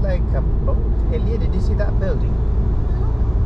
like a boat. Elia, did you see that building?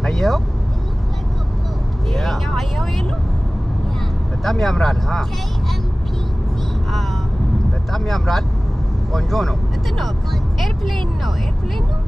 አየኸው? It looks like a boat. Yeah. ይሄኛው አየኸው የሉ Yeah. በጣም ያምራል። ሀ KMPT. በጣም ያምራል። ቆንጆ ነው። እንትን ነው ኤርፕሌን ነው ኤርፕሌን ነው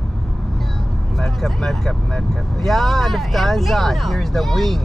No. መርከብ መርከብ መርከብ ያ ልፍታንዛ airplane ነው። here's the wing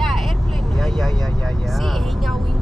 ያ ኤርፕሌን ነው ያ ያ ያ ያ ያ ሲ ይሄኛው ዊንግ መሆኑ